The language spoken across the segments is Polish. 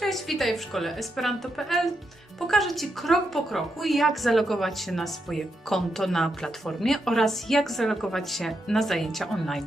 Cześć, witaj w szkole esperanto.pl. Pokażę Ci krok po kroku, jak zalogować się na swoje konto na platformie oraz jak zalogować się na zajęcia online.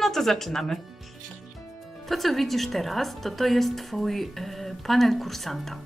No to zaczynamy. To, co widzisz teraz, to to jest Twój e, panel kursanta.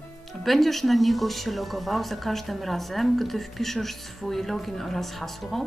Będziesz na niego się logował za każdym razem, gdy wpiszesz swój login oraz hasło.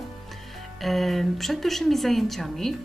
E, Przed pierwszymi zajęciami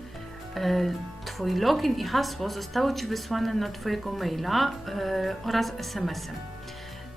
Twój login i hasło zostało Ci wysłane na Twojego maila e, oraz SMS-em.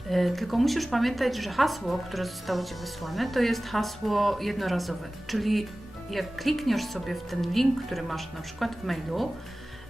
E, Tylko musisz pamiętać, że hasło, które zostało Ci wysłane, to jest hasło jednorazowe, czyli jak klikniesz sobie w ten link, który masz na przykład w mailu,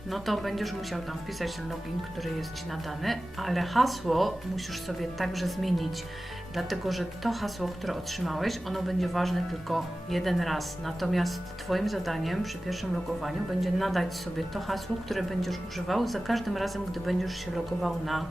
no to będziesz musiał tam wpisać ten login, który jest Ci nadany, ale hasło musisz sobie także zmienić, dlatego że to hasło, które otrzymałeś, ono będzie ważne tylko jeden raz. Natomiast Twoim zadaniem przy pierwszym logowaniu będzie nadać sobie to hasło, które będziesz używał za każdym razem, gdy będziesz się logował na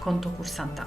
konto kursanta.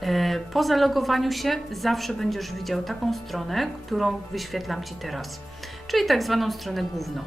E, Po zalogowaniu się zawsze będziesz widział taką stronę, którą wyświetlam Ci teraz, czyli tak zwaną stronę główną.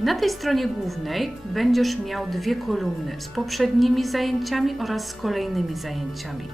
I na tej stronie głównej będziesz miał dwie kolumny z poprzednimi zajęciami oraz z kolejnymi zajęciami.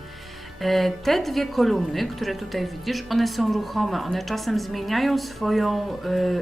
E, Te dwie kolumny, które tutaj widzisz, one są ruchome, one czasem zmieniają swoją,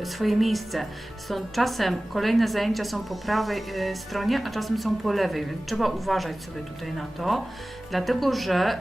e, swoje miejsce. Stąd czasem kolejne zajęcia są po prawej e, stronie, a czasem są po lewej, więc trzeba uważać sobie tutaj na to, dlatego że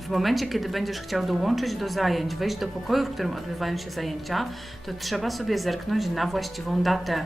w momencie, kiedy będziesz chciał dołączyć do zajęć, wejść do pokoju, w którym odbywają się zajęcia, to trzeba sobie zerknąć na właściwą datę.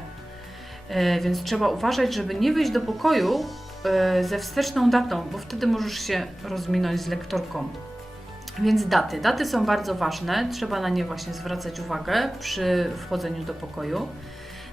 Więc trzeba uważać, żeby nie wejść do pokoju ze wsteczną datą, bo wtedy możesz się rozminąć z lektorką. Więc daty. Daty są bardzo ważne, trzeba na nie właśnie zwracać uwagę przy wchodzeniu do pokoju.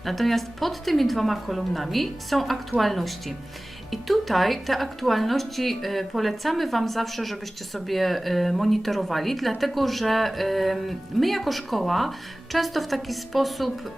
Natomiast pod tymi dwoma kolumnami są aktualności. I tutaj te aktualności y, polecamy Wam zawsze, żebyście sobie y, monitorowali, dlatego że y, my jako szkoła często w taki sposób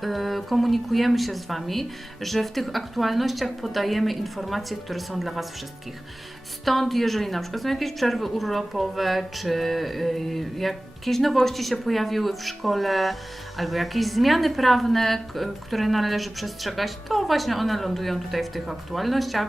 komunikujemy się z Wami, że w tych aktualnościach podajemy informacje, które są dla Was wszystkich. Stąd, jeżeli na przykład są jakieś przerwy urlopowe, czy y, jakieś nowości się pojawiły w szkole, albo jakieś zmiany prawne, które należy przestrzegać, to właśnie one lądują tutaj w tych aktualnościach,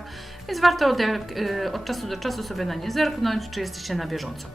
więc warto od, y, od czasu do czasu sobie na nie zerknąć, czy jesteście na bieżąco.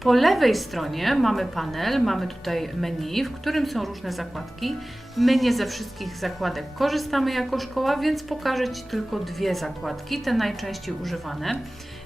Po lewej stronie mamy panel, mamy tutaj menu, w którym są różne zakładki. My nie ze wszystkich zakładek korzystamy jako szkoła, więc pokażę Ci tylko dwie zakładki, te najczęściej używane.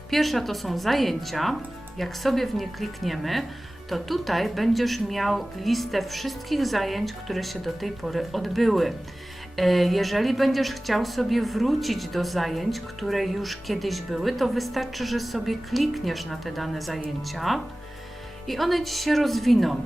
Pierwsza to są zajęcia. Jak sobie w nie klikniemy, to tutaj będziesz miał listę wszystkich zajęć, które się do tej pory odbyły. E, Jeżeli będziesz chciał sobie wrócić do zajęć, które już kiedyś były, to wystarczy, że sobie klikniesz na te dane zajęcia i one Ci się rozwiną.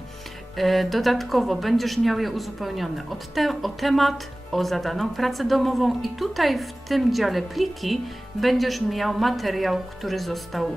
E, Dodatkowo będziesz miał je uzupełnione od te, o temat, o zadaną pracę domową i tutaj w tym dziale pliki będziesz miał materiał, który został e,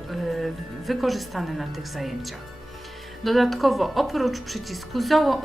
wykorzystany na tych zajęciach. Dodatkowo oprócz przycisku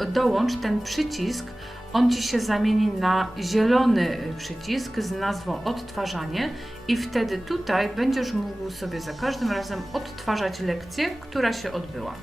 dołącz ten przycisk, on Ci się zamieni na zielony y, przycisk z nazwą odtwarzanie i wtedy tutaj będziesz mógł sobie za każdym razem odtwarzać lekcję, która się odbyła.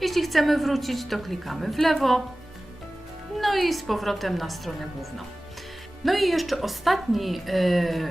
Jeśli chcemy wrócić, to klikamy w lewo, no i z powrotem na stronę główną. No i jeszcze ostatni y, y,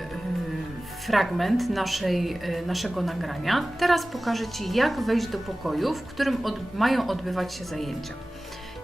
fragment naszej, y, naszego nagrania. Teraz pokażę Ci, jak wejść do pokoju, w którym od, mają odbywać się zajęcia.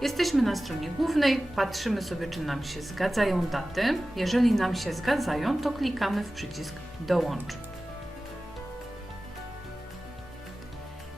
Jesteśmy na stronie głównej, patrzymy sobie, czy nam się zgadzają daty. Jeżeli nam się zgadzają, to klikamy w przycisk Dołącz.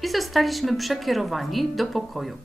I zostaliśmy przekierowani do pokoju.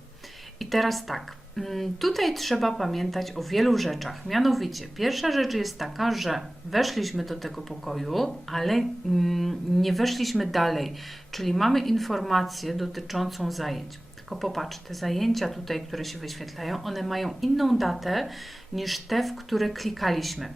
I teraz tak, mm, tutaj trzeba pamiętać o wielu rzeczach. Mianowicie, pierwsza rzecz jest taka, że weszliśmy do tego pokoju, ale mm, nie weszliśmy dalej, czyli mamy informację dotyczącą zajęć. Tylko popatrz, te zajęcia tutaj, które się wyświetlają, one mają inną datę niż te, w które klikaliśmy.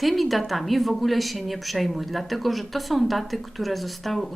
Tymi datami w ogóle się nie przejmuj, dlatego że to są daty, które zostały, e,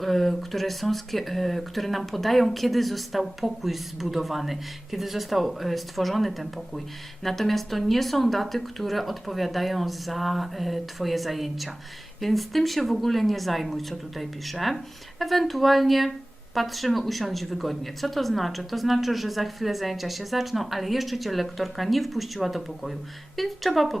które, są e, które nam podają, kiedy został pokój zbudowany, kiedy został e, stworzony ten pokój. Natomiast to nie są daty, które odpowiadają za Twoje zajęcia. Więc tym się w ogóle nie zajmuj, co tutaj piszę. Ewentualnie patrzymy usiądź wygodnie. Co to znaczy? To znaczy, że za chwilę zajęcia się zaczną, ale jeszcze Cię lektorka nie wpuściła do pokoju, więc trzeba po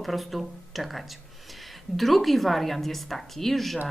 prostu czekać. Drugi wariant jest taki, że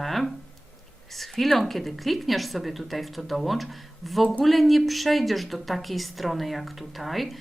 z chwilą, kiedy klikniesz sobie tutaj w to dołącz, w ogóle nie przejdziesz do takiej strony jak tutaj,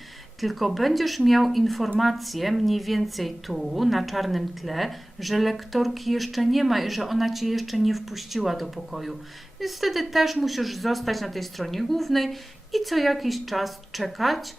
tylko będziesz miał informację mniej więcej tu, na czarnym tle, że lektorki jeszcze nie ma i że ona Cię jeszcze nie wpuściła do pokoju. Więc wtedy też musisz zostać na tej stronie głównej i co jakiś czas czekać,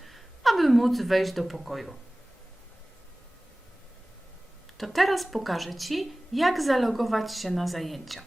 aby móc wejść do pokoju. To teraz pokażę Ci, jak zalogować się na zajęcia.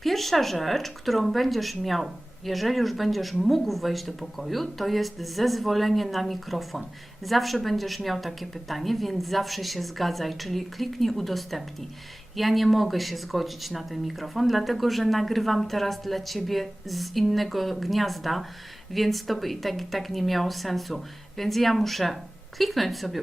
Pierwsza rzecz, którą będziesz miał, jeżeli już będziesz mógł wejść do pokoju, to jest zezwolenie na mikrofon. Zawsze będziesz miał takie pytanie, więc zawsze się zgadzaj, czyli kliknij udostępnij. Ja nie mogę się zgodzić na ten mikrofon, dlatego że nagrywam teraz dla Ciebie z innego gniazda, więc to by i tak i tak nie miało sensu. Więc ja muszę kliknąć sobie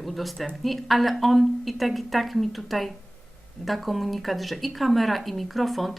udostępnij, ale on i tak i tak mi tutaj da komunikat, że i kamera i mikrofon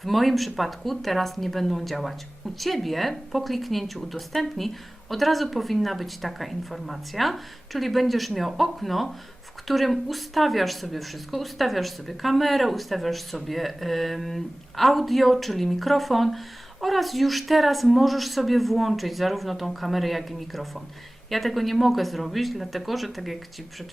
w moim przypadku teraz nie będą działać. U Ciebie po kliknięciu udostępnij od razu powinna być taka informacja, czyli będziesz miał okno, w którym ustawiasz sobie wszystko, ustawiasz sobie kamerę, ustawiasz sobie ym, audio, czyli mikrofon oraz już teraz możesz sobie włączyć zarówno tą kamerę, jak i mikrofon. Ja tego nie mogę zrobić, dlatego że tak jak Ci przed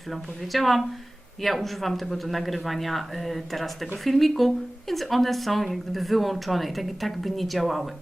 chwilą powiedziałam, ja używam tego do nagrywania y, teraz tego filmiku, więc one są jak gdyby wyłączone i tak i tak by nie działały.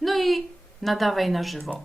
No i nadawaj na żywo.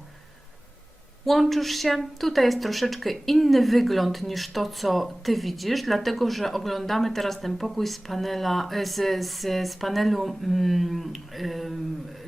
Łączysz się. Tutaj jest troszeczkę inny wygląd niż to, co Ty widzisz, dlatego że oglądamy teraz ten pokój z, panela, y, z, z, z panelu mm,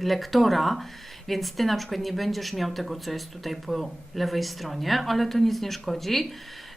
y, lektora, więc Ty na przykład nie będziesz miał tego, co jest tutaj po lewej stronie, ale to nic nie szkodzi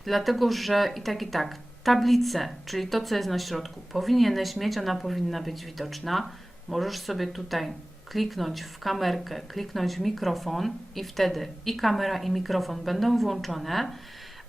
dlatego że i tak i tak tablicę, czyli to, co jest na środku, powinieneś mieć, ona powinna być widoczna. Możesz sobie tutaj kliknąć w kamerkę, kliknąć w mikrofon i wtedy i kamera, i mikrofon będą włączone.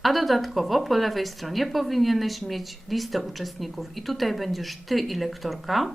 A dodatkowo po lewej stronie powinieneś mieć listę uczestników i tutaj będziesz Ty i lektorka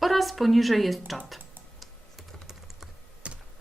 oraz poniżej jest czat,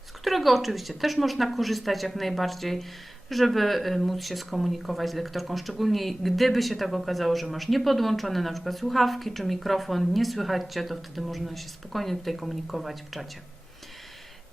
z którego oczywiście też można korzystać jak najbardziej żeby y, móc się skomunikować z lektorką, szczególnie gdyby się tak okazało, że masz niepodłączone na przykład słuchawki czy mikrofon, nie słychać Cię, to wtedy można się spokojnie tutaj komunikować w czacie.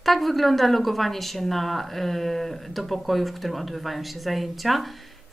Tak wygląda logowanie się na, y, do pokoju, w którym odbywają się zajęcia.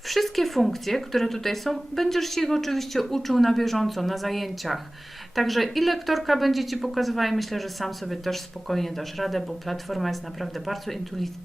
Wszystkie funkcje, które tutaj są, będziesz się ich oczywiście uczył na bieżąco, na zajęciach. Także i lektorka będzie Ci pokazywała i myślę, że sam sobie też spokojnie dasz radę, bo platforma jest naprawdę bardzo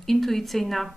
intuicyjna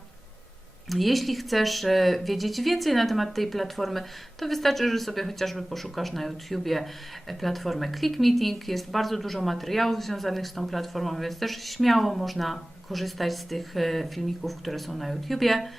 jeśli chcesz e, wiedzieć więcej na temat tej platformy, to wystarczy, że sobie chociażby poszukasz na YouTubie e, platformę Click Meeting. Jest bardzo dużo materiałów związanych z tą platformą, więc też śmiało można korzystać z tych e, filmików, które są na YouTubie.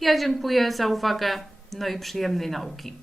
Ja dziękuję za uwagę, no i przyjemnej nauki.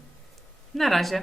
Na razie.